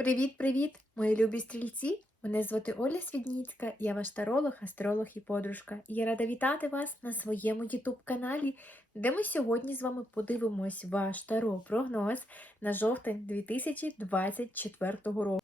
Привіт-привіт, мої любі стрільці! Мене звати Оля Свідніцька, я ваш таролог, астролог і подружка. І я рада вітати вас на своєму ютуб-каналі, де ми сьогодні з вами подивимось ваш таро-прогноз на жовтень 2024 року.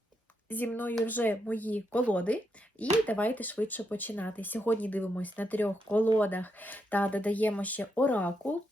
Зі мною вже мої колоди, і давайте швидше починати. Сьогодні дивимось на трьох колодах та додаємо ще оракул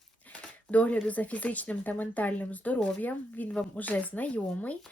догляду за фізичним та ментальним здоров'ям. Він вам уже знайомий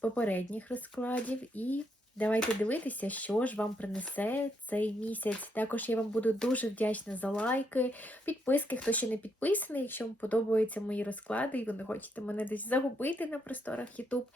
попередніх розкладів. І давайте дивитися, що ж вам принесе цей місяць. Також я вам буду дуже вдячна за лайки, підписки, хто ще не підписаний. Якщо вам подобаються мої розклади і ви не хочете мене десь загубити на просторах YouTube,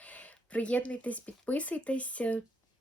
приєднуйтесь, підписуйтесь.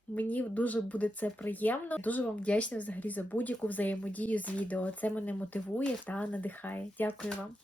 Мені дуже буде це приємно. Дуже вам вдячна взагалі за будь-яку взаємодію з відео. Це мене мотивує та надихає. Дякую вам.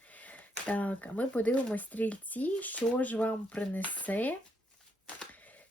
Так, а ми подивимось стрільці, що ж вам принесе.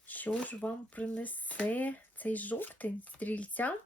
Що ж вам принесе цей жовтень стрільцям?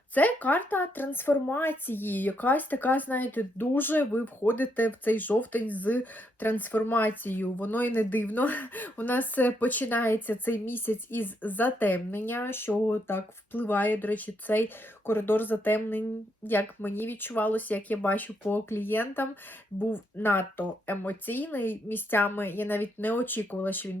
Це карта трансформації. Якась така, знаєте, дуже ви входите в цей жовтень з трансформацією. Воно і не дивно. У нас е, починається цей місяць із затемнення, що так впливає, до речі, цей коридор затемнень, як мені відчувалося, як я бачу по клієнтам, був надто емоційний місцями. Я навіть не очікувала, що він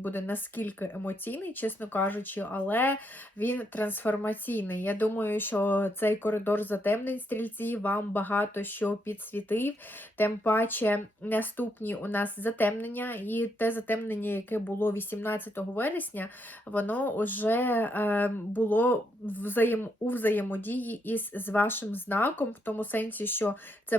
буде наскільки емоційний, чесно кажучи, але він трансформаційний. Я думаю, що цей коридор затемнень стрільці вам багато що підсвітив. Тим паче наступні у нас затемнення, і те затемнення, яке було 18 вересня, воно вже е, було взаєм, у взаємодії із з вашим знаком, в тому сенсі, що це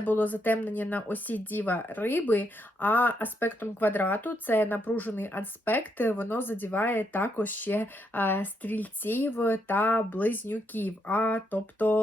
було затемнення на осі діва риби, а аспектом квадрату це напружений аспект, воно задіває також ще е, стрільців та близнюків, а тобто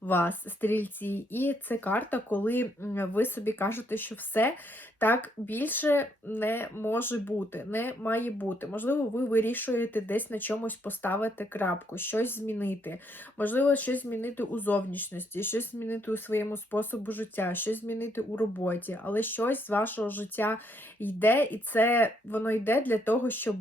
вас, стрільці. І це карта, коли ви собі кажете, що все. Так більше не може бути, не має бути. Можливо, ви вирішуєте десь на чомусь поставити крапку, щось змінити. Можливо, щось змінити у зовнішності, щось змінити у своєму способу життя, щось змінити у роботі, але щось з вашого життя йде, і це воно йде для того, щоб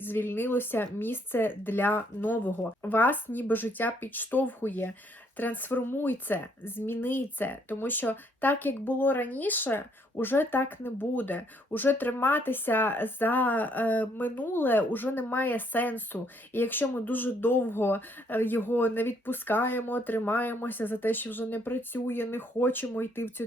звільнилося місце для нового. Вас ніби життя підштовхує. Трансформуй це, зміни це, тому що так, як було раніше, уже так не буде. Уже триматися за е, минуле уже немає сенсу. І якщо ми дуже довго е, його не відпускаємо, тримаємося за те, що вже не працює, не хочемо йти в цю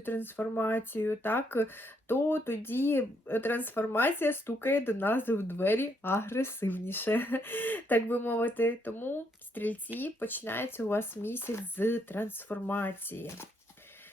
трансформацію, так, то тоді трансформація стукає до нас в двері агресивніше, так би мовити. Тому, стрільці, починається у вас місяць з трансформації.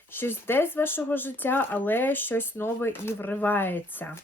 Щось йде з вашого життя, але щось нове і вривається.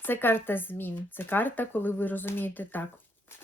Це карта змін. Це карта, коли ви розумієте, так,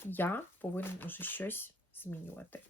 я повинен уже щось змінювати.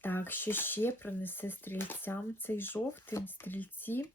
Так, що ще принесе стрільцям цей жовтий, стрільці.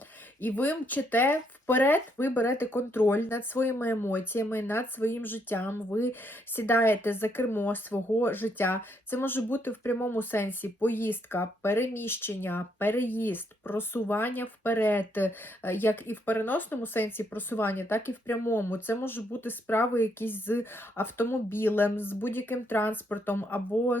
І ви мчите вперед, ви берете контроль над своїми емоціями, над своїм життям. Ви сідаєте за кермо свого життя. Це може бути в прямому сенсі поїздка, переміщення, переїзд, просування вперед, е, як і в переносному сенсі просування, так і в прямому. Це може бути справи якісь з автомобілем, з будь-яким транспортом або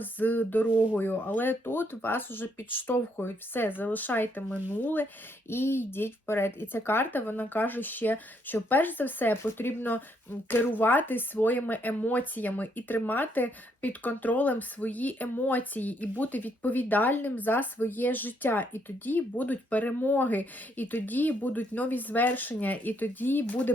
з дорогою. Але тут вас вже підштовхують все, залишайте минуле і йдіть вперед. І ця карта вона каже ще, що перш за все потрібно керувати своїми емоціями і тримати під контролем свої емоції, і бути відповідальним за своє життя. І тоді будуть перемоги, і тоді будуть нові звершення, і тоді буде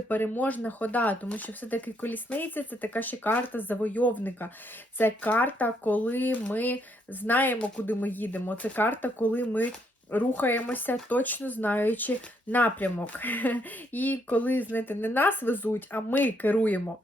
переможна хода. Тому що все-таки колісниця це така ще карта завойовника. Це карта, коли ми знаємо, куди ми їдемо. Це карта, коли ми рухаємося, точно знаючи напрямок. І коли, знаєте, не нас везуть, а ми керуємо.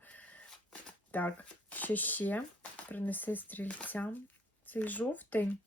Так, що ще принеси стрільцям цей жовтень.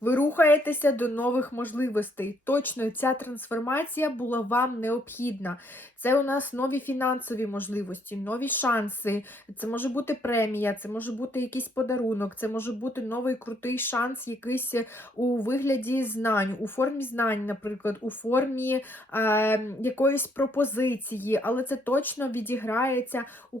Ви рухаєтеся до нових можливостей. Точно ця трансформація була вам необхідна. Це у нас нові фінансові можливості, нові шанси. Це може бути премія, це може бути якийсь подарунок, це може бути новий крутий шанс, якийсь у вигляді знань, у формі знань, наприклад, у формі е, якоїсь пропозиції, але це точно відіграється у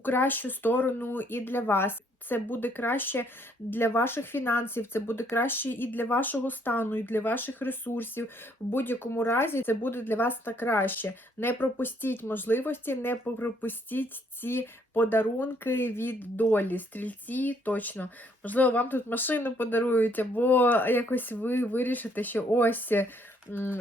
кращу сторону і для вас. Це буде краще для ваших фінансів, це буде краще і для вашого стану, і для ваших ресурсів. В будь-якому разі це буде для вас так краще. Не пропустіть можливості, не пропустіть ці подарунки від долі. Стрільці точно. Можливо, вам тут машину подарують, або якось ви вирішите, що ось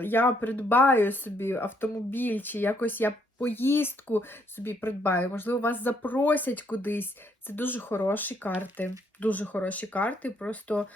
я придбаю собі автомобіль, чи якось я поїздку собі придбаю. Можливо, вас запросять кудись. Це дуже хороші карти. Дуже хороші карти. Просто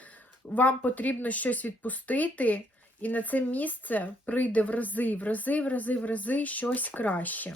вам потрібно щось відпустити, і на це місце прийде в рази, в рази, в рази, в рази щось краще.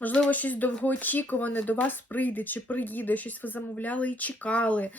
Можливо, щось довгоочікуване до вас прийде чи приїде, щось ви замовляли і чекали.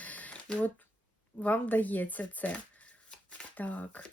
І от вам дається це. Так.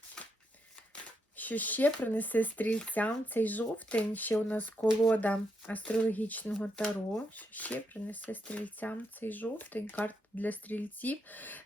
Що ще принесе стрільцям цей жовтень? Ще у нас колода астрологічного таро. Що ще принесе стрільцям цей жовтень? Карта для стрільців.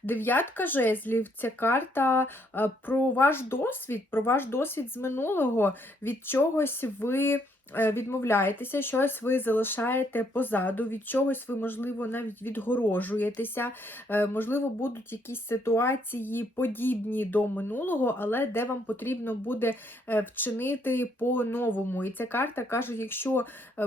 Дев'ятка жезлів це карта е, про ваш досвід, про ваш досвід з минулого. Від чогось ви відмовляєтеся, щось ви залишаєте позаду, від чогось ви, можливо, навіть відгорожуєтеся. Е, Можливо, будуть якісь ситуації подібні до минулого, але де вам потрібно буде е, вчинити по-новому. І ця карта каже, якщо е,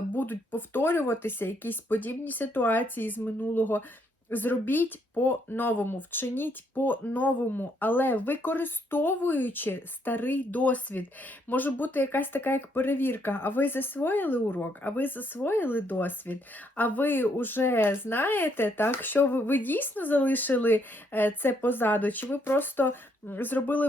будуть повторюватися якісь подібні ситуації з минулого. Зробіть по-новому, вчиніть по-новому, але використовуючи старий досвід. Може бути якась така як перевірка. А ви засвоїли урок, а ви засвоїли досвід, а ви вже знаєте, так, що ви, ви дійсно залишили е, це позаду, чи ви просто зробили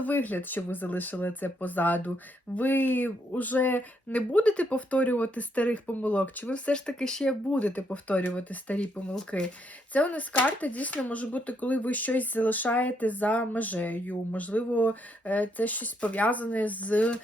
вигляд, що ви залишили це позаду. Ви вже не будете повторювати старих помилок, чи ви все ж таки ще будете повторювати старі помилки? Це у нас карта дійсно може бути, коли ви щось залишаєте за межею. Можливо, е, це щось пов'язане з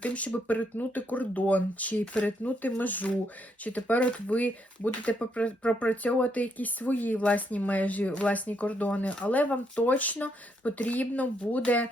тим, щоб перетнути кордон, чи перетнути межу, чи тепер от ви будете пропрацьовувати якісь свої власні межі, власні кордони, але вам точно потрібно буде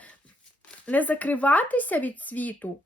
не закриватися від світу,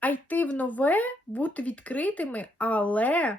а йти в нове, бути відкритими, але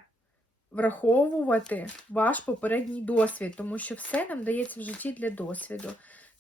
враховувати ваш попередній досвід, тому що все нам дається в житті для досвіду.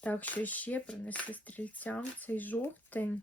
Так, що ще принесе стрільцям цей жовтень.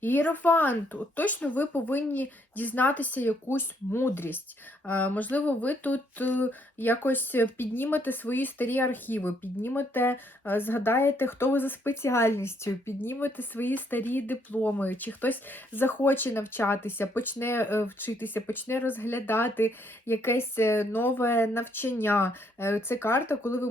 Ієрофант, от точно ви повинні дізнатися якусь мудрість. Е, Можливо, ви тут е, якось піднімете свої старі архіви, піднімете, е, згадаєте, хто ви за спеціальністю, піднімете свої старі дипломи, чи хтось захоче навчатися, почне е, вчитися, почне розглядати якесь е, нове навчання. Е, Це карта, коли ви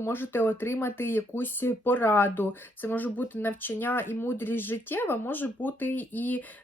можете отримати якусь пораду. Це може бути навчання і мудрість життєва, може бути і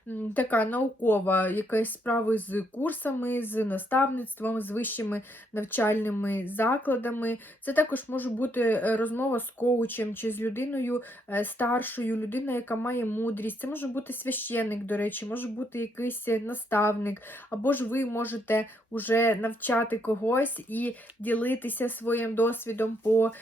м, така наукова, якась справи з курсами, з наставництвом, з вищими навчальними закладами. Це також може бути е, розмова з коучем чи з людиною е, старшою, людина, яка має мудрість. Це може бути священник, до речі, може бути якийсь е, наставник, або ж ви можете уже навчати когось і ділитися своїм досвідом по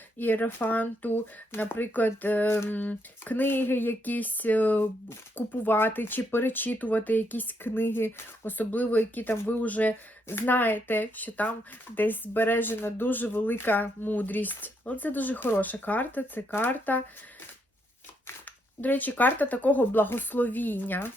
іерофанту, наприклад, ем, книги якісь е, купувати чи перечитувати якісь книги, особливо які там ви вже знаєте, що там десь збережена дуже велика мудрість. Але це дуже хороша карта. Це карта, до речі, карта такого благословіння.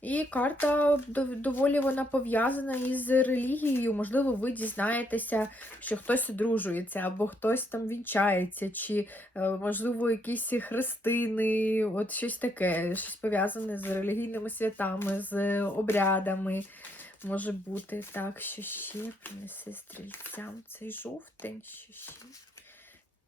І карта доволі вона пов'язана із релігією. Можливо, ви дізнаєтеся, що хтось одружується, або хтось там вінчається, чи, е, можливо, якісь хрестини, от щось таке, щось пов'язане з релігійними святами, з обрядами. Може бути так, що ще принесе стрільцям цей жовтень, що ще.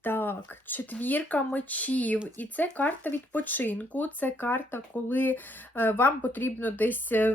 Так, четвірка мечів. І це карта відпочинку. Це карта, коли е, вам потрібно десь е,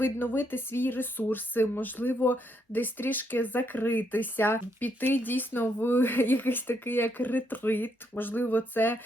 відновити свої ресурси, можливо, десь трішки закритися, піти дійсно в якийсь такий як ретрит. Можливо, це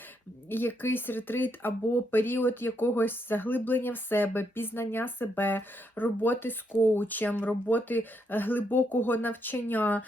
якийсь ретрит або період якогось заглиблення в себе, пізнання себе, роботи з коучем, роботи е, глибокого навчання.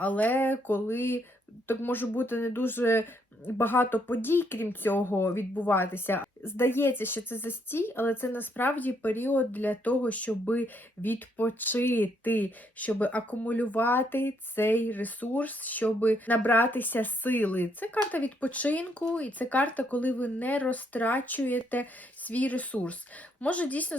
Але коли так може бути не дуже багато подій, крім цього, відбуватися. Здається, що це застій, але це насправді період для того, щоб відпочити, щоб акумулювати цей ресурс, щоб набратися сили. Це карта відпочинку, і це карта, коли ви не розтрачуєте свій ресурс. Може дійсно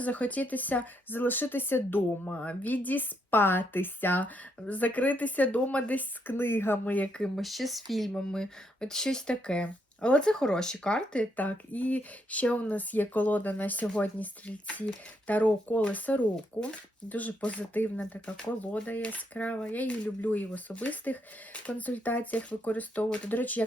захотітися залишитися вдома, відіспатися, закритися вдома десь з книгами якимось, чи з фільмами, от щось таке. Але це хороші карти, так. І ще у нас є колода на сьогодні стрільці Таро Колеса року. Дуже позитивна така колода яскрава. Я її люблю і в особистих консультаціях використовувати. До речі, я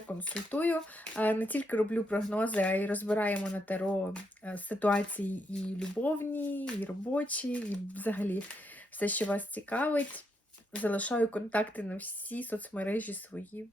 консультую. Не тільки роблю прогнози, а й розбираємо на таро е, ситуації і любовні, і робочі, і взагалі все, що вас цікавить. Залишаю контакти на всі соцмережі свої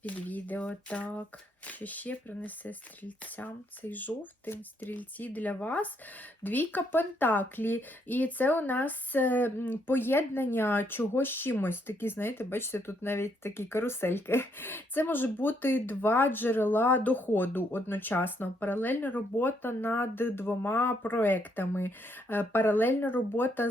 під відео. Так, що ще принесе стрільцям цей жовтень стрільці для вас. Двійка пентаклі. І це у нас е, поєднання чогось чимось. Такі, знаєте, бачите, тут навіть такі карусельки. Це може бути два джерела доходу одночасно. Паралельна робота над двома проектами, е, паралельна робота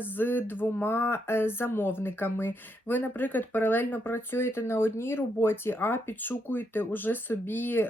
з двома е, замовниками. Ви, наприклад, паралельно працюєте на одній роботі, а підшукуєте уже собі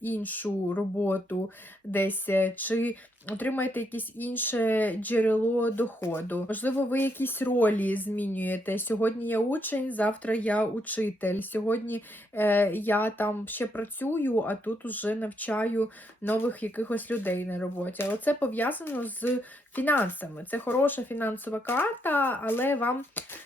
іншу роботу десь, е, чи отримаєте якесь інше джерело доходу. Можливо, ви якісь ролі змінюєте. Сьогодні я учень, завтра я учитель. Сьогодні е, я там ще працюю, а тут уже навчаю нових якихось людей на роботі. Але це пов'язано з фінансами. Це хороша фінансова карта, але вам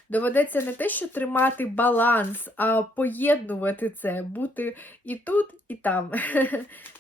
доведеться не те, що тримати баланс, а поєднувати це, бути і тут, і там.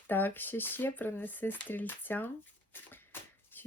Так, що ще принесе стрільцям?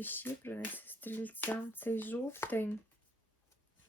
Ще принесе стрільцям цей жовтень?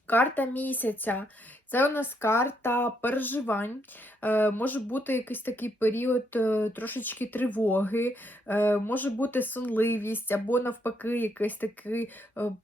Карта місяця. Це у нас карта переживань. Е, може бути якийсь такий період е, трошечки тривоги, е, може бути сонливість, або навпаки, якась такі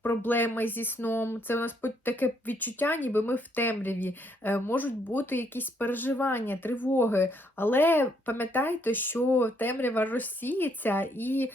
проблеми зі сном. Це у нас таке відчуття, ніби ми в темряві. Можуть бути якісь переживання, тривоги. Але пам'ятайте, що темрява розсіється і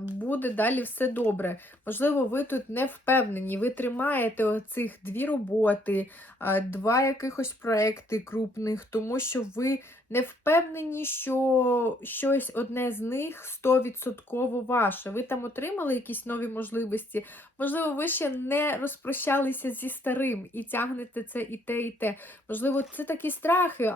буде далі все добре. Можливо, ви тут не впевнені, ви тримаєте оцих дві роботи, а, два якихось проекти крупних, тому що ви не впевнені, що щось одне з них 100% ваше. Ви там отримали якісь нові можливості. Можливо, ви ще не розпрощалися зі старим і тягнете це і те, і те. Можливо, це такі страхи,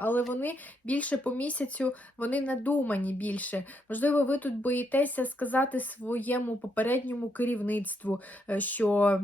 але вони більше по місяцю, вони надумані більше. Можливо, ви тут боїтеся сказати своєму попередньому керівництву, е, що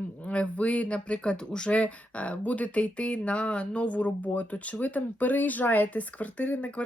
ви, наприклад, уже е, будете йти на нову роботу, чи ви там переїжджаєте з квартири на квартиру,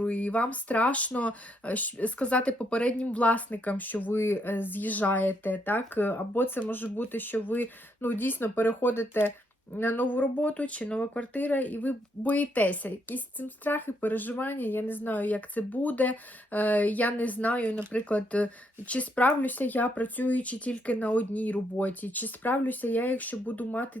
і вам страшно е, сказати попереднім власникам, що ви е, з'їжджаєте, так? Е, Або це може бути, що ви ну, дійсно переходите на нову роботу чи нова квартира, і ви боїтеся, якісь цим страхи, переживання. Я не знаю, як це буде. Е, Я не знаю, наприклад, чи справлюся я, працюючи тільки на одній роботі, чи справлюся я, якщо буду мати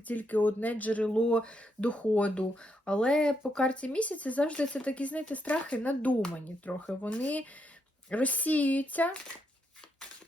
тільки одне джерело доходу. Але по карті місяця завжди це такі, знаєте, страхи надумані трохи. Вони розсіюються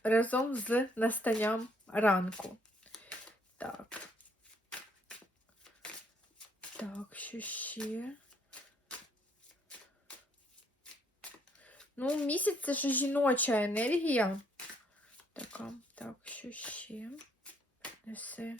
разом з настанням ранку. Так. Так, що ще? Ну, місяць це ж жіноча енергія. Така, так, що ще несе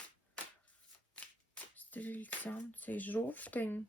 стрільцям цей жовтень.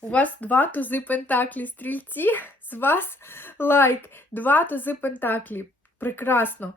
У вас два тузи пентаклі стрільці, з вас лайк. Два тузи пентаклі. Прекрасно.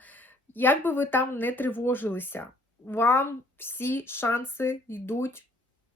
Як би ви там не тривожилися, вам всі шанси йдуть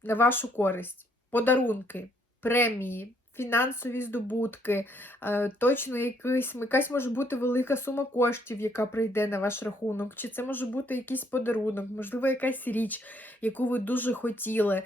на вашу користь. Подарунки, премії, фінансові здобутки, е, точно якийсь, якась може бути велика сума коштів, яка прийде на ваш рахунок, чи це може бути якийсь подарунок, можливо, якась річ, яку ви дуже хотіли.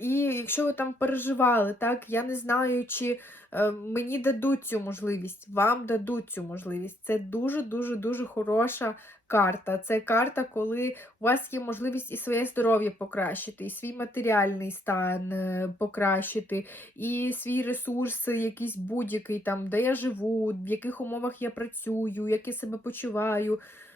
І якщо ви там переживали, так, я не знаю, чи е, мені дадуть цю можливість, вам дадуть цю можливість. Це дуже-дуже дуже хороша карта. Це карта, коли у вас є можливість і своє здоров'я покращити, і свій матеріальний стан е, покращити, і свій ресурс, якийсь будь-який там, де я живу, в яких умовах я працюю, як я себе почуваю.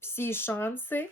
Всі шанси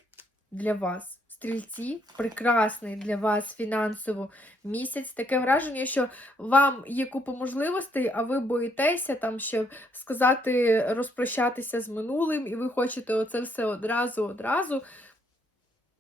для вас. Стрільці, прекрасний для вас фінансово місяць. Таке враження, що вам є купа можливостей, а ви боїтеся там ще сказати, розпрощатися з минулим, і ви хочете оце все одразу, одразу.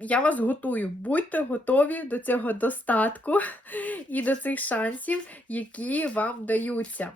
Я вас готую. Будьте готові до цього достатку і до цих шансів, які вам даються.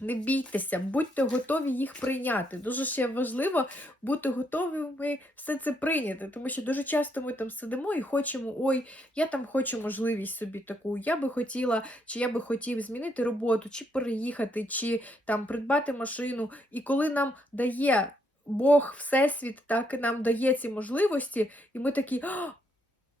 Не бійтеся, будьте готові їх прийняти. Дуже ще важливо бути готовими все це прийняти, тому що дуже часто ми там сидимо і хочемо, ой, я там хочу можливість собі таку, я би хотіла, чи я би хотів змінити роботу, чи переїхати, чи там придбати машину. І коли нам дає Бог, Всесвіт, так і нам дає ці можливості, і ми такі.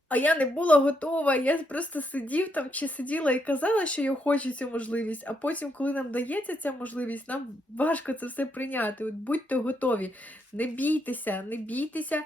«А, я не була готова, я просто сидів там чи сиділа і казала, що я хочу цю можливість. А потім, коли нам дається ця можливість, нам важко це все прийняти. От будьте готові, не бійтеся, не бійтеся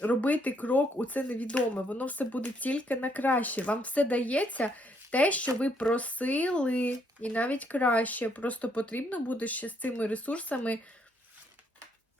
робити крок у це невідоме. Воно все буде тільки на краще. Вам все дається те, що ви просили, і навіть краще. Просто потрібно буде ще з цими ресурсами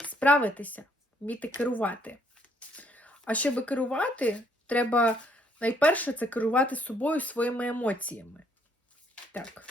справитися, вміти керувати. А щоб керувати, треба найперше це керувати собою своїми емоціями. Так.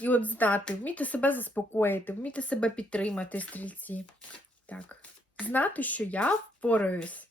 І от знати, вміти себе заспокоїти, вміти себе підтримати, стрільці. Так. Знати, що я впораюсь.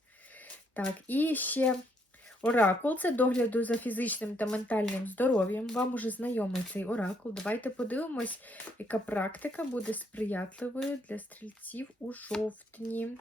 Так, і ще оракул це догляду за фізичним та ментальним здоров'ям. Вам уже знайомий цей оракул. Давайте подивимось, яка практика буде сприятливою для стрільців у жовтні.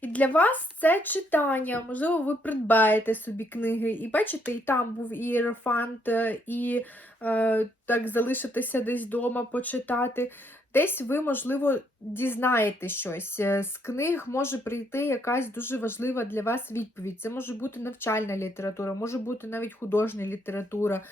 І для вас це читання. Можливо, ви придбаєте собі книги. І бачите, і там був і Єрофант, і е, так залишитися десь вдома, почитати. Десь ви, можливо, дізнаєте щось. Е, З книг може прийти якась дуже важлива для вас відповідь. Це може бути навчальна література, може бути навіть художня література.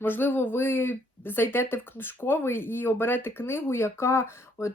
Можливо, ви зайдете в книжковий і оберете книгу, яка от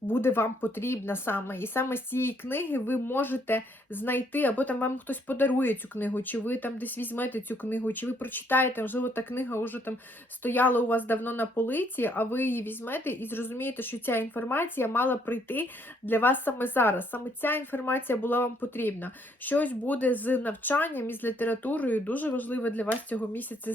буде вам потрібна саме. І саме з цієї книги ви можете знайти, або там вам хтось подарує цю книгу, чи ви там десь візьмете цю книгу, чи ви прочитаєте, можливо, та книга вже там стояла у вас давно на полиці, а ви її візьмете і зрозумієте, що ця інформація мала прийти для вас саме зараз. Саме ця інформація була вам потрібна. Щось буде з навчанням і з літературою, дуже важливе для вас цього місяця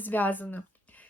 зв'язано.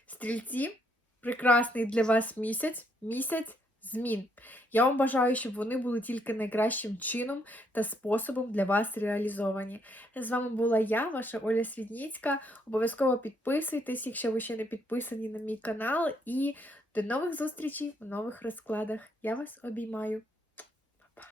Стрільці, прекрасний для вас місяць, місяць змін. Я вам бажаю, щоб вони були тільки найкращим чином та способом для вас реалізовані. З вами була я, ваша Оля Свідніцька. Обов'язково підписуйтесь, якщо ви ще не підписані на мій канал. І до нових зустрічей в нових розкладах. Я вас обіймаю.